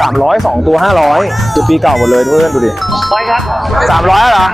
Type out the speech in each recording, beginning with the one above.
สามร้อยสองตัวห้าร้อยคือปีเก่าหมดเลยเพื่อนดูดิไปครับสามร้อยเหรอ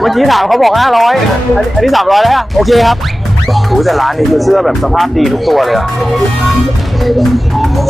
เมื่อกี้ถามเขาบอกห้าร้อยอันนี้สามร้อยแล้วฮะโอเคครับโอ้แต่ร้านนี้คือเสื้อแบบสภาพดีทุกตัวเลยอะ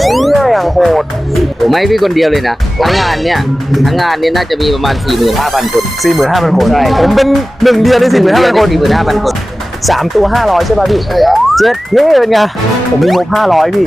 เสื้ออย่างโหดผมให้พี่คนเดียวเลยนะทั้งงานเนี่ยทั้งงานเนี่ยน่าจะมีประมาณ 45,000 คนสี่หมื่นห้าพันคนใช่ ผมเป็นหนึ่งเดียวในสี่หมื่นห้าพันคน 45,000 คนสามตัวห้าร้อยใช่ป่ะพี่ เจ็ดเท่เป็นไง ผมมีงบห้าร้อยพี่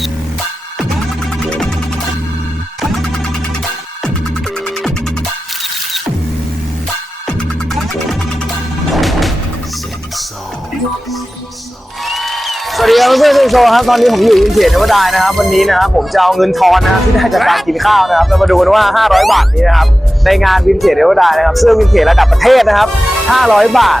ดีครับเพื่อนๆโชว์ครับตอนนี้ผมอยู่วินเทจนวดายนะครับวันนี้นะครับผมจะเอาเงินทอนนะครับที่ได้จากการกินข้าวนะครับเรามาดูกันว่า 500 บาทนี้นะครับในงานวินเทจเนวดายนะครับเสื้อวินเทจระดับประเทศนะครับ 500 บาท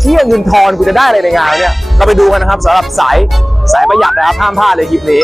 เที่ยเงินทอนกูจะได้อะไรในงานเนี่ยเราไปดูกันนะครับสำหรับสายสายประหยัดนะครับห้ามพลาดเลยคลิปนี้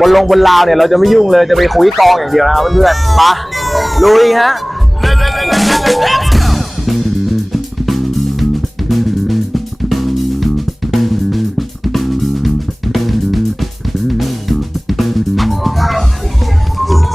บนลงบนลาวเนี่ยเราจะไม่ยุ่งเลยจะไปคุยกองอย่างเดียวนะครับเพื่อนๆมาลุยฮะ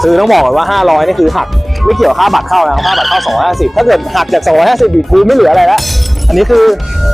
คือต้องบอกก่อนว่า 500 นี่คือหักไม่เกี่ยวค่าบัตรเข้านะครับค่าบัตรเข้า 250 ถ้าเกิดหักจาก 250อีกคือไม่เหลืออะไรแล้วอันนี้คือ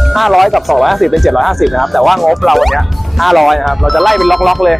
500 กับ 250 เป็น 750 นะครับ แต่ว่างบเราวันเนี้ย500 นะครับ เราจะไล่เป็นล็อกๆเลย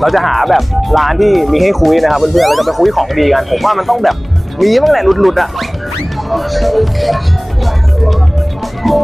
เราจะหาแบบร้านที่มีให้คุยนะครับเพื่อนๆเราจะไปคุยของดีกัน ผมว่ามันต้องแบบมีบ้างแหละหลุดๆอะ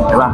เห็นปะ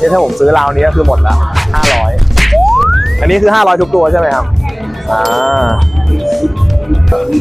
นี่ถ้าผมซื้อราวนี้ก็คือหมดละ500 อันนี้คือ 500 ทุกตัวใช่ไหมครับ อ่า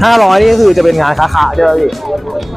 ห้าร้อยนี่คือจะเป็นงานค้าๆใช่ไหมพี่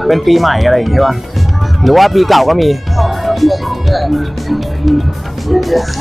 เป็นปีใหม่อะไรอย่างงี้ใช่ปะหรือว่าปีเก่าก็มี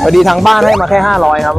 พอดีทางบ้านให้มาแค่ห้าร้อยครับ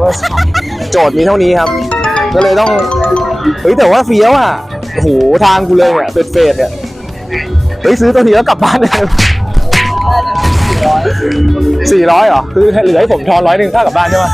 โจทย์มีเท่านี้ครับ ก็เลยต้องเฮ้ยแต่ว่าเฟี้ยวอะโหทางกูเลยเนี่ยเฟดเนี่ยเฮ้ยซื้อตัวนี้แล้วกลับบ้านเลยสี่ร้อยเหรอคือเหลือให้ผมทอนร้อยหนึ่งค่ากลับบ้านใช่ปะ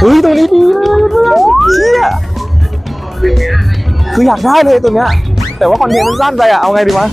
เฮ้ยตัวนี้ดีเลยเพื่อนเชี่ย คืออยากได้เลยตัวเนี้ย แต่ว่าคอนเทนต์มันสั้นไปอะเอาไงดีวะ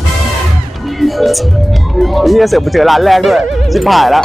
นี่เสือกไปเจอร้านแรกด้วย ชิบหายแล้ว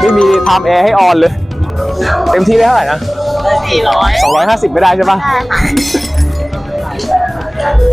ไม่มีไทม์แอร์ให้ออนเลย เต็มที่ได้เท่าไหร่นะ400 250ไม่ได้ใช่ปะ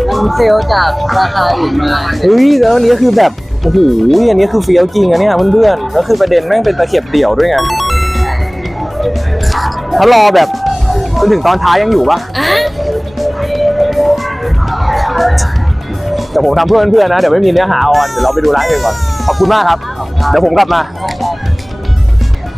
มันเซลล์จากราคาอื่นมาเฮ้ยแล้วอันนี้คือแบบโอ้โหอันนี้คือเฟี้ยวจริงอะเนี่ยเพื่อนๆแล้วคือประเด็นแม่งเป็นตะเข็บเดี่ยวด้วยไงถ้ารอแบบจนถึงตอนท้ายยังอยู่ปะ แต่ผมทำเพื่อเพื่อนๆนะ เดี๋ยวไม่มีเนื้อหาออน เดี๋ยวเราไปดูร้านอื่นก่อน ขอบคุณมากครับ เดี๋ยวผมกลับมา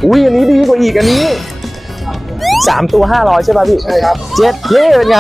อุ้ยอันนี้ดีกว่าอีกอันนี้สามตัวห้าร้อยใช่ป่ะพี่ ใช่ครับเจ็ดเย้เป็นไง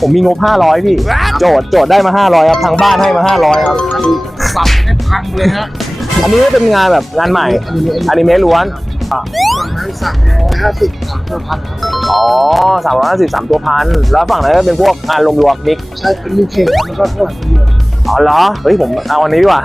ผมมีงบห้าร้อยพี่ โจทย์โจทย์ได้มาห้าร้อยครับ ทางบ้านให้มาห้าร้อยครับปรับให้พังเลยฮะ อันนี้เป็นงานแบบงานใหม่อนิเมะล้วนอะสั่งห้าสิบสามตัวพันอ๋อสามร้อยห้าสิบสามตัวพันแล้วฝั่งนั้นก็เป็นพวกงานรวมๆมิกใช่เป็นยูเคแล้วก็เท่าไหร่อ๋อเหรอเฮ้ยผมเอาอันนี้ดีกว่า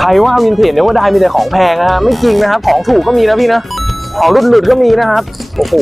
ใครว่าวินเทจเนี่ยว่าได้มีแต่ของแพงนะฮะไม่จริงนะครับของถูกก็มีนะพี่นะ ของรุ่นหลุดก็มีนะครับ โอ้โห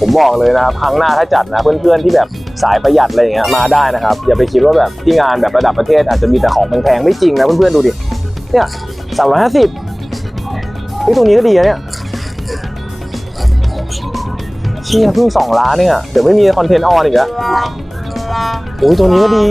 ผมบอกเลยนะครับครั้งหน้าถ้าจัดนะเพื่อนๆที่แบบสายประหยัดอะไรอย่างเงี้ยมาได้นะครับ อย่าไปคิดว่าแบบที่งานแบบระดับประเทศอาจจะมีแต่ของแพงๆไม่จริงนะเพื่อนๆดูดิ เนี่ยสามร้อยห้าสิบนี่ตรงนี้ก็ดีนะเนี่ยเชี่ยเพิ่งสองล้านเนี่ย เดี๋ยวไม่มีคอนเทนต์ออนอีกแล้วโอ้ยตัวนี้ก็ดี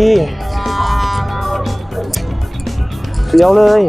เฟี้ยวเลย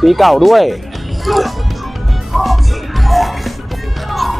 ปีเก่าด้วย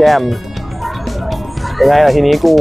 แจมยังไงล่ะทีนี้กู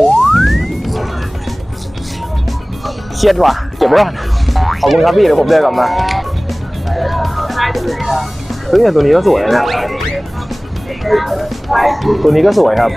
เครียดว่ะ เก็บไว้ก่อนขอบคุณครับพี่ เดี๋ยวผมเดินกลับมา เฮ้ยแต่ตัวนี้ก็สวยนะ ตัวนี้ก็สวยครับ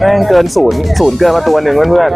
แม่งเกินศูนย์ศูนย์เกินมาตัวหนึ่งเพื่อน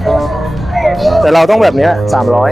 ๆ แต่เราต้องแบบนี้สามร้อย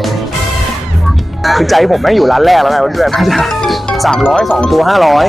คือใจผมแม่งอยู่ร้านแรกแล้วไงเพื่อนๆสามร้อยสองตัวห้าร้อย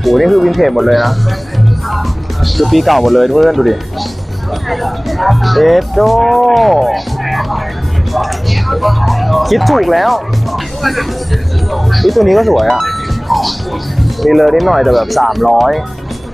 โหนี่คือวินเทจหมดเลยนะคือปีเก่าหมดเลยเพื่อนดูดิเอโดคิดถูกแล้วนี่ตัวนี้ก็สวยอะมีเลยนิดหน่อยแต่แบบสามร้อย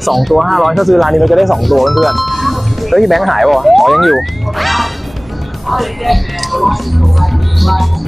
สองตัวห้าร้อยถ้าซื้อร้านนี้เราจะได้สองตัวเพื่อนๆแล้วที่แบงค์หายป่ะอ๋อยังอยู่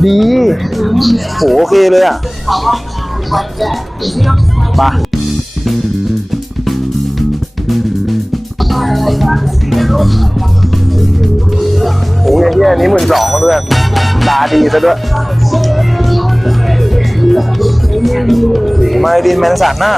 ดีโหโอเคเลยอะ ไปโอ้ยเหี้ยอันนี้หมื่นสองเพื่อนตาดีซะด้วย ไมดินแมนสันน่ะ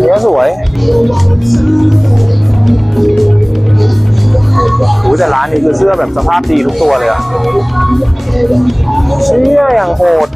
เนื้อสวยโอ้ยแต่ร้านนี้คือเสื้อแบบสภาพดีทุกตัวเลยอะ เชี่ยอย่างโหด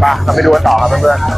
ไปเราไปดูกันต่อครับเพื่อนๆ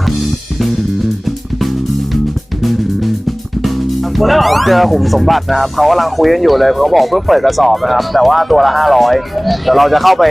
ผมเจอขุมสมบัตินะครับเขากำลังคุยกันอยู่เลยเขาบอกเพิ่งเปิดกระสอบนะครับ แต่ว่าตัวละ500เดี๋ยวเราจะเข้าไป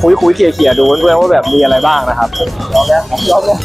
คุยคุยๆเขี่ยๆดูเพื่อนๆว่าแบบมีอะไรบ้างนะครับลองนะลองนะ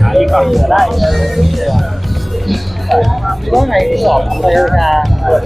ขายก่อนได้ ก็ไหนที่บอกโตโยต้า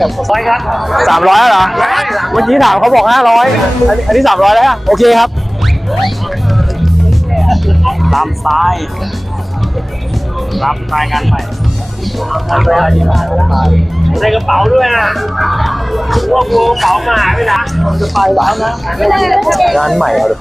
กับซอยครับสามร้อยเหรอเมื่อกี้ถามเขาบอกห้าร้อยอันนี้สามร้อยแล้วอะโอเคครับ ตามสไตล์ตามสไตล์งานใหม่ในกระเป๋าด้วยนะพวกกูกระเป๋ามาหายไปนะจะไปแล้วนะงานใหม่เอาดิ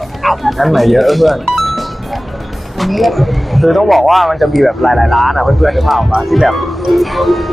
งานใหม่เยอะเพื่อน คือต้องบอกว่ามันจะมีแบบหลายๆร้านอะเพื่อนๆจะพาออกมาที่แบบ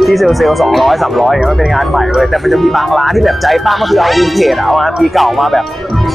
ที่เซลล์เซลสองร้อยสามร้อยอย่างเงี้ยมันเป็นงานใหม่เลยแต่มันจะมีบางร้านที่แบบใจป้าก็คือเอาวินเทจอะเอางานปีเก่ามาแบบ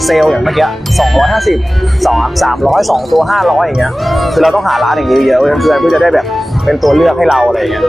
เซลล์อย่างเมื่อกี้สองร้อยห้าสิบสองสามร้อยสองตัวห้าร้อยอย่างเงี้ยคือเราต้องหาร้านอย่างเงี้ยเยอะๆเพื่อนๆเพื่อจะได้แบบเป็นตัวเลือกให้เราอะไรอย่างเงี้ย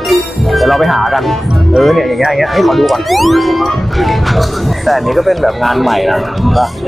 เดี๋ยวเราไปหากันเออเนี่ยอย่างเงี้ยอย่างเงี้ยให้ขอดูก่อนแต่อันนี้ก็เป็นแบบงานใหม่นะ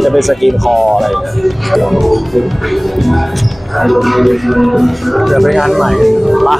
จะเป็นสกรีนคออะไรอย่างเงี้ย จะเป็นงานใหม่ปะ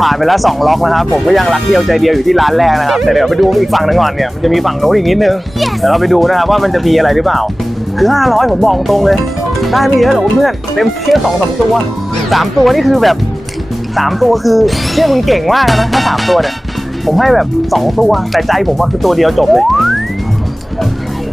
ผ่านไปแล้วสองล็อกนะครับ ผมก็ยังรักเดียวใจเดียวอยู่ที่ร้านแรกนะครับ แต่เดี๋ยวไปดูอีกฝั่งหนึงก่อนเนี่ยมันจะมีฝั่งโน้นอีกนิดนึงเดี๋ยวเราไปดูนะครับว่ามันจะมีอะไรหรือเปล่า คือ 500 ผมบอกตรงเลย ได้ไม่เยอะหรอกเพื่อนเต็มที่แค่สองสามตัวสามตัวนี่คือแบบสามตัวคือเชื่อมึงเก่งมากนะถ้าสามตัวเนี่ยผมให้แบบสองตัวแต่ใจผมว่าคือตัวเดียวจบเลย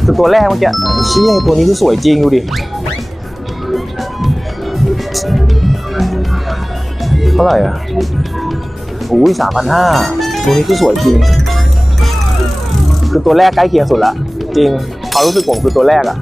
คือตัวแรกเมื่อกี้เชี่ยตัวนี้คือสวยจริงดูดิ เท่าไหร่อะอุ้ยสามพันห้าตัวนี้คือสวยจริง คือตัวแรกใกล้เคียงสุดละ จริงความรู้สึกผมคือตัวแรกอะ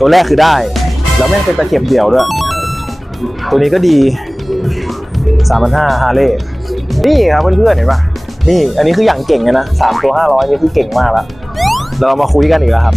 ตัวแรกคือได้ แล้วแม่งเป็นตะเข็บเดี่ยวด้วย ตัวนี้ก็ดีสามพันห้าฮาเล่นี่ครับเพื่อนๆเห็นปะนี่ อันนี้คืออย่างเก่งเลยนะสามตัวห้าร้อยนี่คือเก่งมากแล้ว เรามาคุยกันอีกแล้วครับ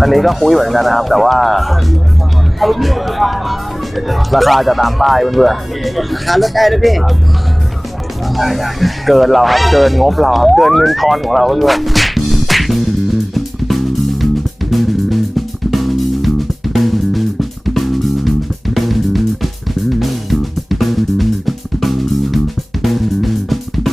อันนี้ก็คุยเหมือนกันนะครับ แต่ว่า ราคาจะตามป้ายเพื่อนทานรถได้ด้วยพี่ เกินเราครับ เกินงบเราครับ เกินเงินทอนของเราเพื่อนๆ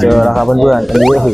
เจอแล้วครับเพื่อนๆ อันนี้โอ้โห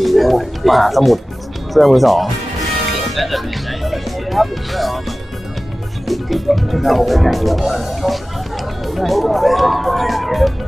มหาสมุทรเสื้อมือสอง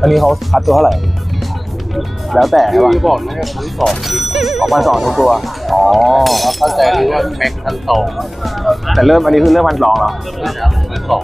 อันนี้เขาคัดตัวเท่าไหร่ แล้วแต่ใช่ปะพี่บอกนะชั้นสองออกมาสองทุกตัว อ๋อเข้าใจหรือว่าแม็กชั้นสองแต่เริ่มอันนี้คือเริ่มพันสองแล้วชั้นสอง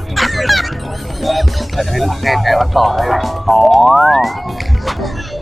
แต่ไม่แน่ใจว่าต่อได้ไหมอ๋อ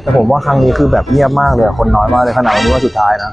แต่ผมว่าครั้งนี้คือแบบเงียบมากเลยคนน้อยมากเลยขนาดวันนี้ว่าสุดท้ายนะ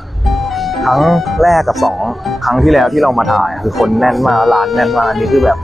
ครั้งแรกกับสองครั้งที่แล้วที่เรามาถ่ายอะคือคนแน่นมากร้านแน่นมากอันนี้คือแบบ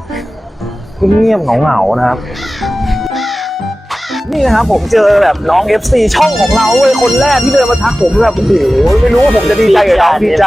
เงียบๆเหงาๆนะครับ นี่นะครับผมเจอแบบน้อง FC ช่องของเราเว้ยคนแรกที่เดินมาทักผมแบบโอ้โหไม่รู้ว่าผมจะดีใจกับน้องดีใจ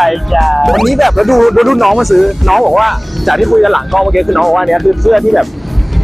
วันนี้แบบแล้วดูดูรุ่นน้องมาซื้อ น้องบอกว่าจากที่คุยกันหลังกล้องเมื่อกี้คือน้องบอกว่าเนี้ยคือเสื้อที่แบบ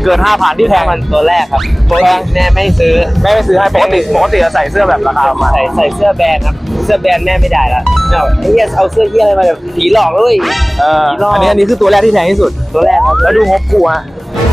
เกินห้าพันที่แพงมันตัวแรกครับปกติแม่ไม่ซื้อแม่ไม่ซื้อให้ปกติปกติจะใส่เสื้อแบบราคาประมาณใส่ใส่เสื้อแบรนด์ครับเสื้อแบรนด์แม่ไม่ได้แล้วเอาไอ้เหี้ยเอาเสื้อเหี้ยอะไรมาแบบผีหลอกเลยเอออันนี้อันนี้คือตัวแรกที่แพงที่สุดตัวแรกครับแล้วดูงบกูอะ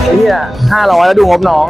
ไอ้เหี้ยห้าร้อยแล้วดูงบน้อง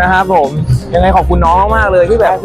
นะครับผม ยังไงขอบคุณน้องมากๆเลยที่แบบ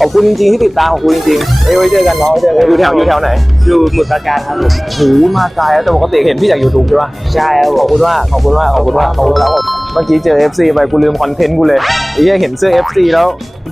ขอบคุณจริงๆที่ติดตามขอบคุณจริงๆเอ้ยไว้เจอกันเนาะไว้เจอกันอยู่แถวอยู่แถวไหนอยู่หมุดประการครับผมโหูมาไกลแล้วแต่ปกติเห็นพี่จาก YouTube ใช่ปะใช่ครับขอบคุณมากขอบคุณมากขอบคุณมากขอบคุณแล้วเมื่อกี้เจอ FC ไปกูลืมคอนเทนต์กูเลยไอ้เหี้ยเห็นเสื้อ FC แล้ว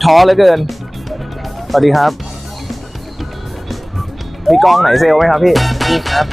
ท้อเหลือเกินสวัสดีครับมีกองไหนเซลลไหมครับพี่ นี่ครับ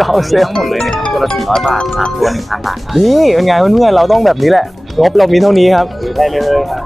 กองเซลลทั้งหมดเลยนะครับตัวละ400 บาทสามตัว 1,000 บาทนี่เป็นไงเพื่อนๆเราต้องแบบนี้แหละงบเรามีเท่านี้ครับ ได้เลยครับ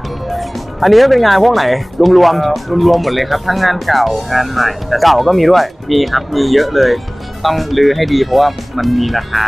อันนี้เป็นงานพวกไหนรวมรวมรวมหมดเลยครับ ทั้งงานเก่างานใหม่แต่ๆเก่าก็มีด้วยมีครับมีเยอะเลย ต้องลือให้ดีเพราะว่ามันมีราคา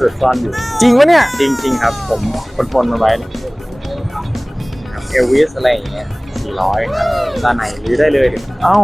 สุดๆซ่อนอยู่ จริงปะเนี่ยจริง ๆ ครับ ผมคนปนๆมาไว้เนี่ยครับเอลวิสอะไรอย่างเงี้ย400ครับร้านไหนรื้อได้เลยเดี๋ยวเอ้า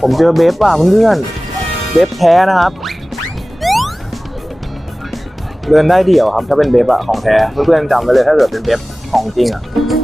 ผมเจอเบฟป่ะเพื่อนๆ เบฟแท้นะครับ เดินได้เดี่ยวครับ ถ้าเป็นเบฟอะของแท้เพื่อนๆจำไว้เลยถ้าเกิดเป็นเบฟของจริงอะ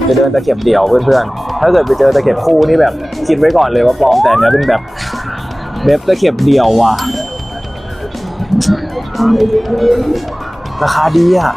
จะเดินตะเข็บเดี่ยวเพื่อนๆ ถ้าเกิดไปเจอตะเข็บคู่นี่แบบ คิดไว้ก่อนเลยว่าปลอมแต่เนี้ยเป็นแบบเบฟตะเข็บเดี่ยวว่ะ ราคาดีอะ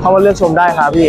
เข้ามาเลือกชมได้ครับพี่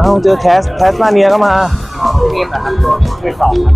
เอ้าเจอแคสแคสมาเนียก็มาเกมนะครับเป็นสองครับ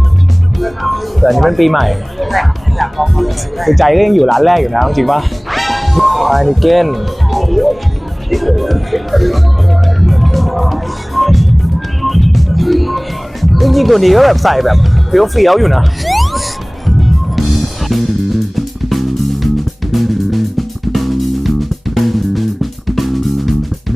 แต่อันนี้เป็นปีใหม่อยากลองคือใจก็ยังอยู่ร้านแรกอยู่นะจริงปะไฮนิเกนจริงๆตัวนี้ก็แบบใส่แบบเฟี้ยวๆอยู่นะ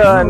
เดิน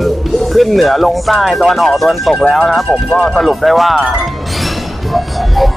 ขึ้นเหนือลงใต้ตะวันออกตะวันตกแล้วนะผมก็สรุปได้ว่า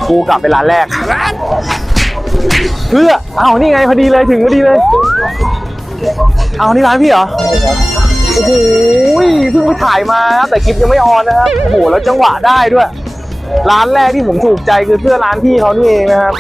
กูกลับไปร้านแรก เพื่อเอานี่ไงพอดีเลยถึงพอดีเลย เอานี่ร้านพี่เหรอโอ้โหเพิ่งไปถ่ายมาครับแต่คลิปยังไม่ออนนะครับโอ้โหแล้วจังหวะได้ด้วย ร้านแรกที่ผมถูกใจคือเสื้อร้านพี่เขานี่เองนะครับ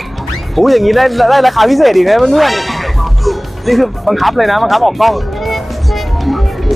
โอ้ยอย่างนี้ได้ได้ราคาพิเศษอีกนะเพื่อนๆนี่คือบังคับเลยนะบังคับออกกล้อง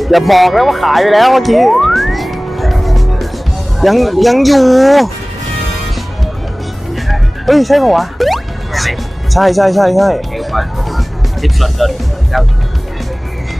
อย่าบอกนะว่าขายไปแล้วเมื่อกี้ ยังยังอยู่เฮ้ยใช่ปะวะ ใช่ใช่ใช่ใช่เอลวันทิปลอนดอนครับ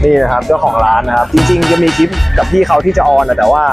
นี่นะครับเจ้าของร้านนะครับ จริงๆจะมีคลิปกับพี่เขาที่จะออนนะแต่ว่า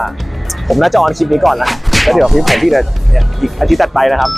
ผมน่าจะออนคลิปนี้ก่อนนะแล้วเดี๋ยวคลิปของพี่จะเนี่ยอีกอาทิตย์ตัดไปนะครับ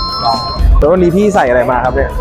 แล้ววันนี้พี่ใส่อะไรมาครับเนี่ย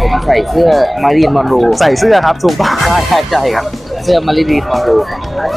ผมใส่เสื้อมารีนมอนโรใส่เสื้อครับถูกต้องใช่ใช่ใช่ครับ เสื้อมารีนมอนโร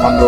มอนโร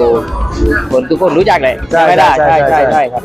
คนทุกคนรู้จักเลยใช่ไม่ได้ใช่ใช่ใช่ครับ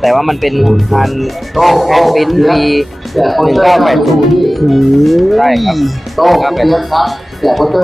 แต่ว่ามันเป็นพันแอนฟินปีหนึ่งเก้าแปดศูนย์ใช่ครับก็เป็น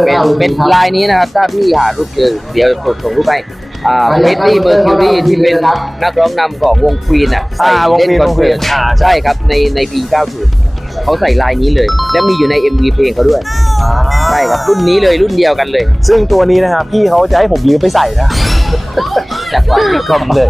เป็นเป็นลายนี้นะครับ ถ้าพี่หารูปเจอเดี๋ยวส่งส่งรูปไปอ่าเพดดี้เมอร์คิวรีที่เป็นนักร้องนำของวงควีนอะใส่อ่าวงเล่นปีคอนวงเสิปีร์ตอ่าใช่ครับในในปี 90 เขาใส่ลายนี้เลย และมีอยู่ใน MV เพลงเขาด้วยใช่ครับรุ่นนี้เลยรุ่นเดียวกันเลยซึ่งตัวนี้นะครับพี่เขาจะให้ผมยืมไปใส่นะจากวันคอมเลย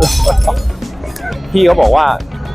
พี่เขาบอกว่า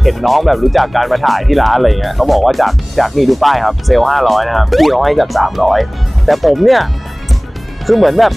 เห็นน้องแบบรู้จักการมาถ่ายที่ร้านอะไรเงี้ยเขาบอกว่าจากจากนี่ดูป้ายครับเซลห้าร้อยนะครับพี่เขาให้จากสามร้อยแต่ผมเนี่ย คือเหมือนแบบ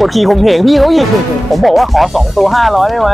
กดขี่ข่มเหงพี่เขาอีกผมบอกว่าขอสองตัวห้าร้อยได้ไหม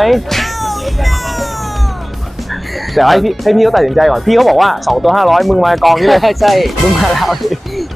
แต่ให้พี่ให้พี่เขาตัดสินใจก่อน พี่เขาบอกว่าสองตัวห้าร้อยมึงมากองนี่เลยใช่มึงมาแล้ว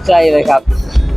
ใช่เลยครับ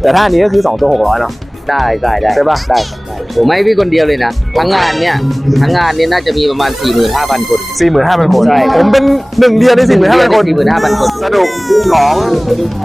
แต่ถ้าอันนี้ก็คือสองตัวหกร้อยเนาะ ได้ได้ได้ใช่ปะได้ครับได้ผมให้พี่คนเดียวเลยนะ ทั้งงานเนี่ยทั้งงานเนี่ยน่าจะมีประมาณ 45,000 คนสี่หมื่นห้าพันคน ใช่ครับ ผมเป็นหนึ่งเดียวในสี่หมื่นห้าพันคน 45,000 คนสรุปของ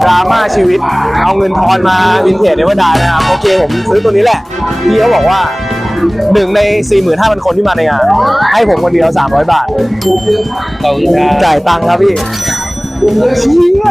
ดราม่าชีวิต เอาเงินทอนมาวินเทจในว่าดานะครับ โอเค ผมซื้อตัวนี้แหละ พี่เขาบอกว่า หนึ่งใน 45,000 คนที่มาในงาน ให้ผมคนเดียว 300 บาทขอบคุณครับจ่ายตังค์ครับพี่เชี่ย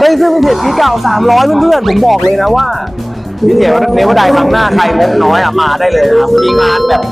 ได้ซื้อวินเทจปีเก่า 300 เพื่อนๆ ผมบอกเลยนะว่าวินเทจในว่าดาครั้งหน้าใครงบน้อยอะมาได้เลยนะครับมีงานแบบ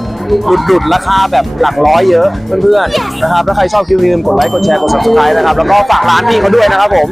ดุดๆ ราคาแบบหลักร้อยเยอะเพื่อนๆนะครับถ้าใครชอบคลิปนี้อย่าลืมกดไลค์กดแชร์กด subscribe นะครับแล้วก็ฝากร้านพี่เขาด้วยนะครับผม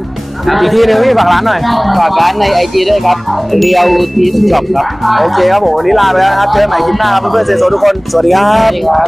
อีกทีหนึงพี่ฝากร้านหน่อย ฝากร้านใน IG ด้วยครับเรียวทีสช็อปครับ โอเคครับผมวันนี้ลาไปแล้วนะครับ เจอกันใหม่คลิปหน้าครับเพื่อนๆเซโซทุกคน สวัสดีครัสวับสดีครั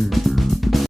บ